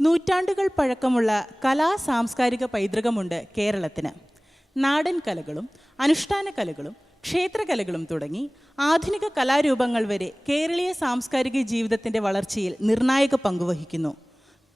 നൂറ്റാണ്ടുകൾ പഴക്കമുള്ള കലാ സാംസ്കാരിക പൈതൃകമുണ്ട് കേരളത്തിന്. നാടൻ കലകളും അനുഷ്ഠാന കലകളും ക്ഷേത്രകലകളും തുടങ്ങി ആധുനിക കലാരൂപങ്ങൾ വരെ കേരളീയ സാംസ്കാരിക ജീവിതത്തിന്റെ വളർച്ചയിൽ നിർണായക പങ്കുവഹിക്കുന്നു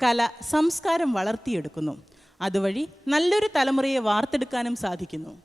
കല സംസ്കാരം വളർത്തിയെടുക്കുന്നു. അതുവഴി നല്ലൊരു തലമുറയെ വാർത്തെടുക്കാനും സാധിക്കുന്നു.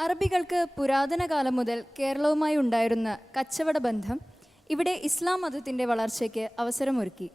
അറബികൾക്ക് പുരാതന കാലം മുതൽ കേരളവുമായി ഉണ്ടായിരുന്ന കച്ചവട ബന്ധം ഇവിടെ ഇസ്ലാം മതത്തിന്റെ വളർച്ചയ്ക്ക് അവസരമൊരുക്കി.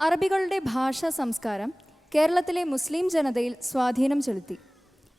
അറബികളുടെ ഭാഷാ സംസ്കാരം കേരളത്തിലെ മുസ്ലിം ജനതയിൽ സ്വാധീനം ചെലുത്തി.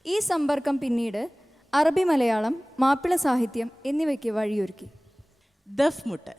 ഈ സമ്പർക്കം പിന്നീട് അറബി മലയാളം മാപ്പിള സാഹിത്യം എന്നിവയ്ക്ക് വഴിയൊരുക്കി. ദഫ്മുട്ട്.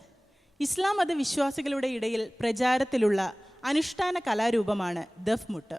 ഇസ്ലാം മത വിശ്വാസികളുടെ ഇടയിൽ പ്രചാരത്തിലുള്ള അനുഷ്ഠാന കലാരൂപമാണ് ദഫ്മുട്ട്.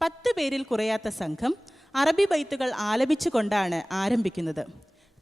പത്ത് പേരിൽ കുറയാത്ത സംഘം അറബി ബൈത്തുകൾ ആലപിച്ചുകൊണ്ടാണ് ആരംഭിക്കുന്നത്.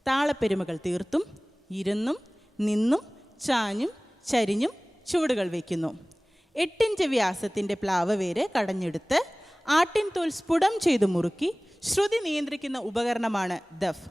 താളപ്പെരുമകൾ തീർത്തും ഇരുന്നും നിന്നും ചാഞ്ഞും ചരിഞ്ഞും ചുവടുകൾ വയ്ക്കുന്നു. എട്ടിഞ്ച് വ്യാസത്തിന്റെ പ്ലാവ് വേര് കടഞ്ഞെടുത്ത് ആട്ടിൻ തോൽ സ്ഫുടം ചെയ്ത് മുറുക്കി ശ്രുതി നിയന്ത്രിക്കുന്ന ഉപകരണമാണ് ദഫ്.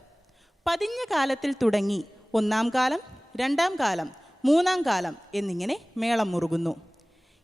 പതിഞ്ഞ കാലത്തിൽ തുടങ്ങി ഒന്നാം കാലം രണ്ടാം കാലം മൂന്നാം കാലം എന്നിങ്ങനെ മേളം മുറുകുന്നു.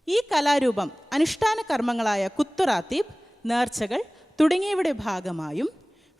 ഈ കലാരൂപം അനുഷ്ഠാന കർമ്മങ്ങളായ കുത്തുറാത്തീബ് നേർച്ചകൾ തുടങ്ങിയവയുടെ ഭാഗമായും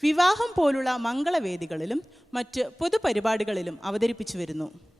വിവാഹം പോലുള്ള മംഗളവേദികളിലും മറ്റ് പൊതുപരിപാടികളിലും അവതരിപ്പിച്ചു വരുന്നു.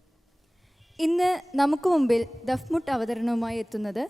ഇന്ന് നമുക്ക് മുമ്പിൽ ദഫ്മുട്ട് അവതരണവുമായി എത്തുന്നത്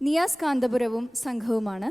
നിയാസ് കാന്തപുരവും സംഘവുമാണ്.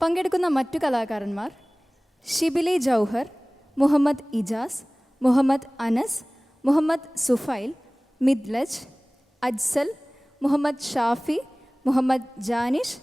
പങ്കെടുക്കുന്ന മറ്റു കലാകാരന്മാർ ഷിബിലി ജൗഹർ മുഹമ്മദ് ഇജാസ് മുഹമ്മദ് അനസ് മുഹമ്മദ് സുഫൈൽ മിദ്ലജ് അജ്സൽ മുഹമ്മദ് ഷാഫി മുഹമ്മദ് ജാനിഷ്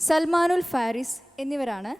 സൽമാനുൽ ഫാരിസ് എന്നിവരാണ്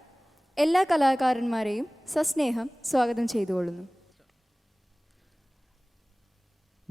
എല്ലാ കലാകാരന്മാരെയും സസ്നേഹം സ്വാഗതം ചെയ്തുകൊള്ളുന്നു.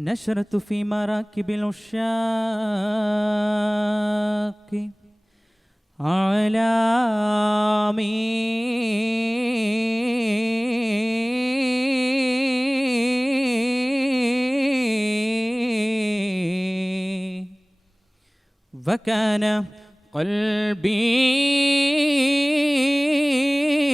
نشرت في مراكب العشاق. أعلامي. وكان قلبي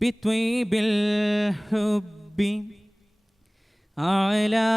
بطيب الحب أعلامي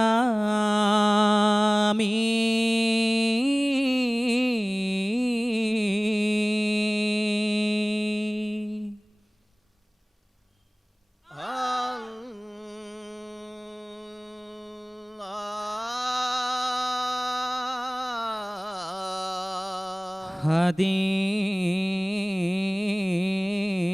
هدي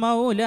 മൗലാഹു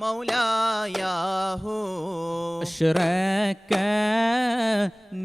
മൗലായാഹു.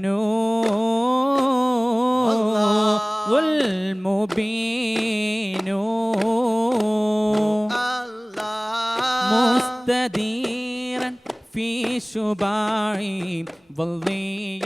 ന رباعي والضياه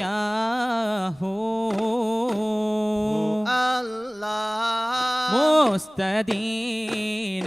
الله مستدين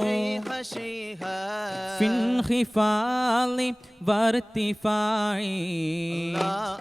شيخ شيخ في انخفاض وارتفاع الله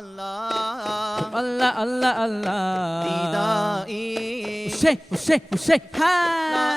الله الله الله الله ديدائي وشي وشي وشي ها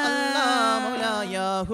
الله مولاياه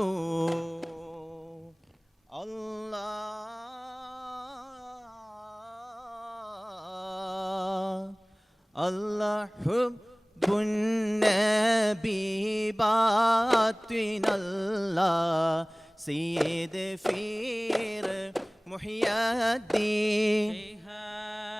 الله حب النبي باطن الله. سيد فير محيي الدين.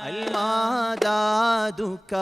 المدادك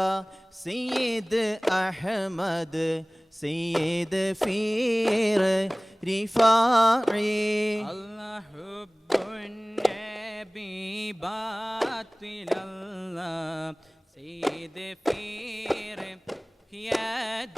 سيد أحمد. سيد فير رفاعي. الله حب النبي باطل الله. سيد فير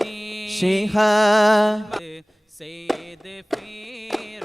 دين شيخا سيد فير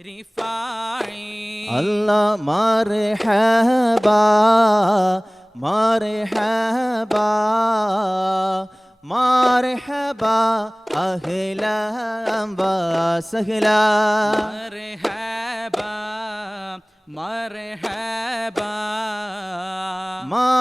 رفاعي الله مرحبا مرحبا مرحبا أهلا وسهلا مرحبا مرحبا۔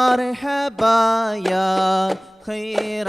مرحبا يا خير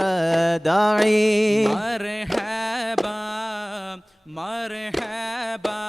داعي مرحبا مرحبا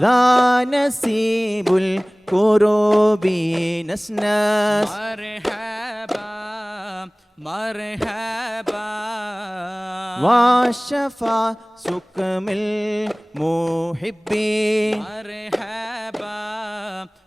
ذا نسيب الكروب نسناس مرحبا مرحبا وشفى سكم المحبين مرحبا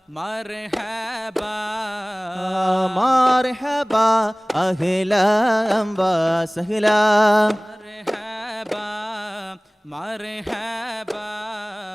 مرحبا. مرحبا أهلا وسهلا مرحبا مرحبا.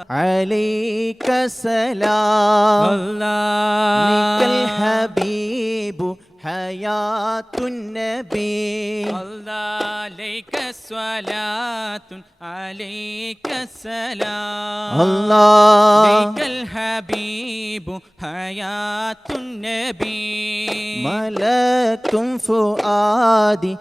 عليك السلام. الله لك الحبيب حياة النبي. الله عليك الصلاة عليك السلام. الله. عليك الحبيب حياة النبي. ملكت فؤادي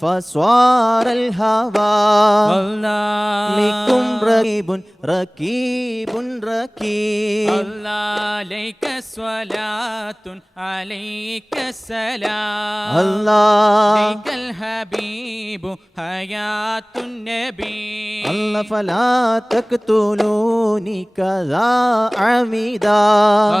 فصار الهوى. الله. لكم ركيب ركيب ركيب الله عليك الصلاة عليك السلام الله. عليك الحبيب حياة النبي. الله فلا تقتلوني كذا عمدا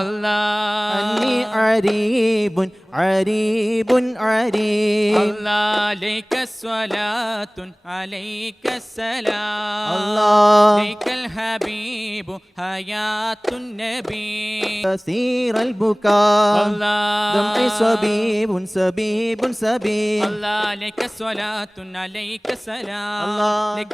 الله أني عريب عريب عريب الله عليك الصلاة عليك السلام الله عليك الحبيب حياة النبي كثير البكاء الله دمعي سبيب سبيب سبيب الله عليك الصلاة عليك السلام الله. عليك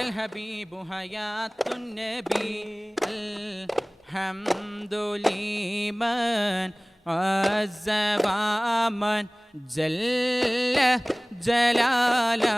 الحبيب حياة النبي الحمد لمن عز ومن جل جلاله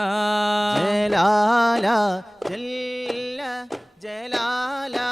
جلالا جل جلالا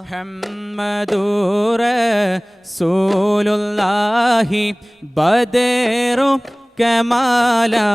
محمد رسول الله بدر كمالا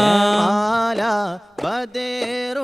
كمالا بدر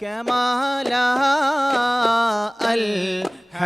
كمالا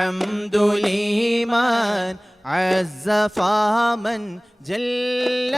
الحمد لمن عز فمن جل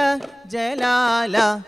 جلالا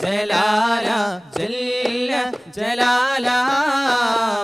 جلالا جل جلالا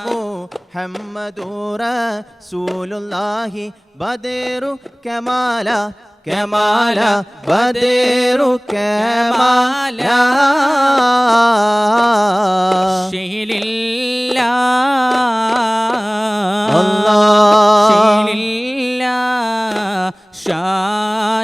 محمد رسول الله بدر كمالا كمالا بدر كمالا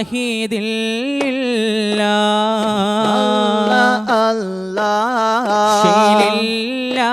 شاهد الله الله شيل الله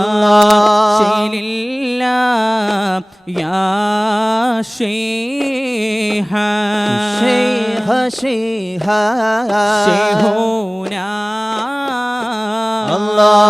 الله شيل الله يا شيخ شيخ شيخ شيخنا الله.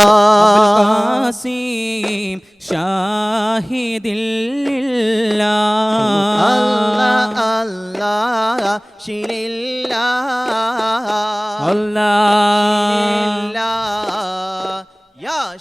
القاسم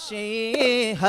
شيخ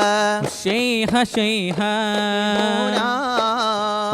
شيخ هنا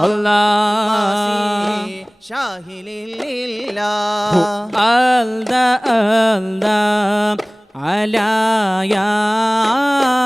الله. شاهل لله. الله الله على يا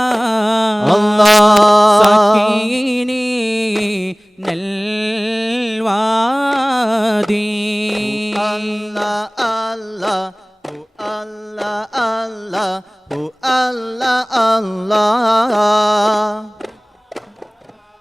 الله.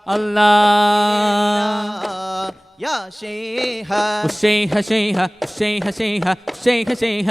الله. الله يا شيخ الشيخ شيخ الشيخ شيخ الشيخ شيخ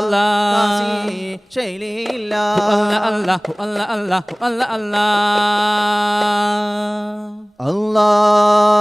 الله. شيء لله. الله الله الله الله الله. الله.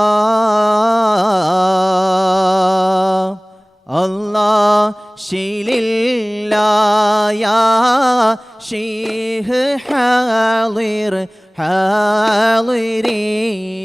الله شيل الله يا شيخ حاضر حاضري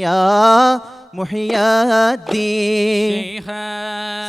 يا محيي الدين شيخ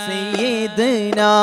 سيدنا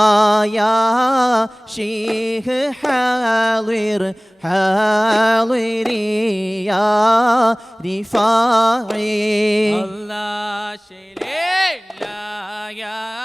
يا شيخ حاضر حاضري يا رفاعي الله شيلا يا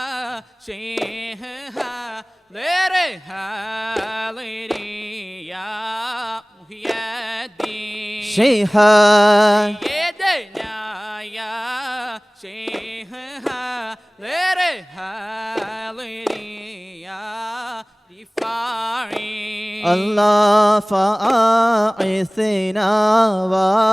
شيخ حاضر حاضري يا محيي الدين شيخا سيدنا يا شيخ حاضر حاضري يا رفاعي الله فأعثنا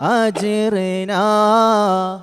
وأجرنا.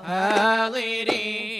حاضري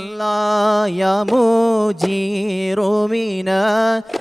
الله يا مجير من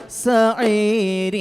السعير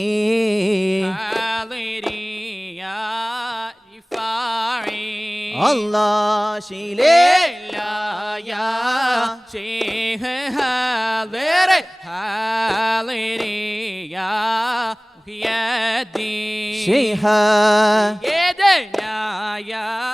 حاضري يا رفاعي الله شيلي ليلى يا شيخ حاضر حاضري يا يدي شيخا يدنا يا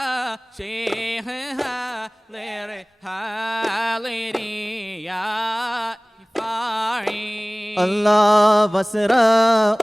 الله بسراء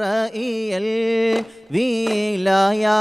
رأي الولاية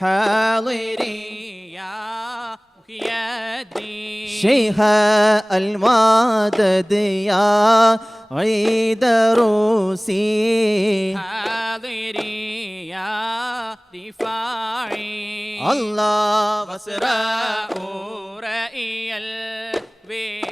حاضري يا يدي شيخ المدد يا عيد روسي حاضري يا رفاعي الله بسراء رأي الولاية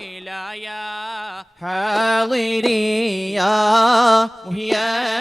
حاضري يا محيي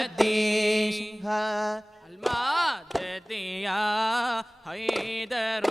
الدين المدد يا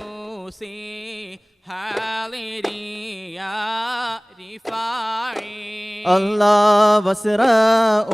حيدروسي حاضري يا رفاعي. الله بسراء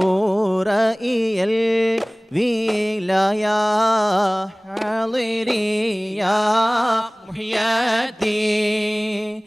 رأي الولاية حاضري يا محيي الدين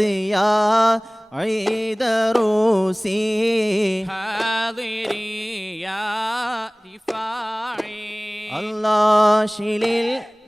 يا عيد روسي حاضري يا رفاعي الله شيل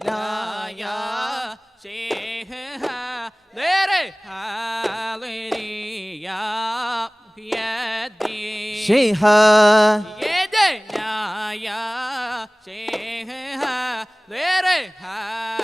لا يا شيخ حاضر حاضري يا يدي شيخا يدنا يا شيخ حاضر حاضري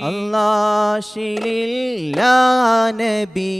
അല്ലാശിലില്ലാനബി നബി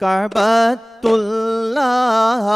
കബത്തുല്ലാഹ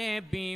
നബി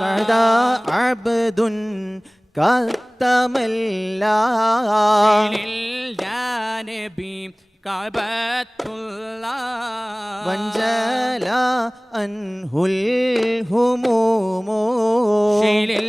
സദാ അബ്ദുൻ കത്തമല്ലാഹ നബി വഞ്ചല അൻഹുൽ ഹുമൂമോ. ശിലിൽ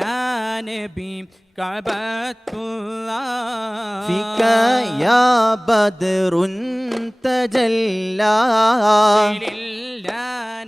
الله يا نبي كعبة الله. فيك يا بدر تجلى.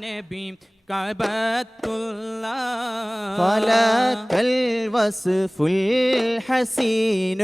نبي كعبة الله. فلك الوصف الحسين.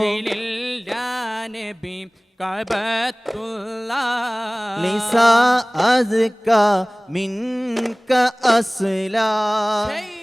شيل يا نبي كعبة الله. ليس أذكى منك أصلا.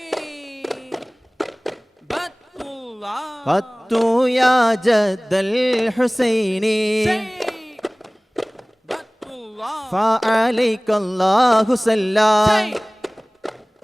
الله قدت يا جد الحسين شيبة الله فعليك الله صلى شيء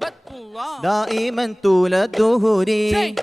بطل الله دائما طول الدهور شيء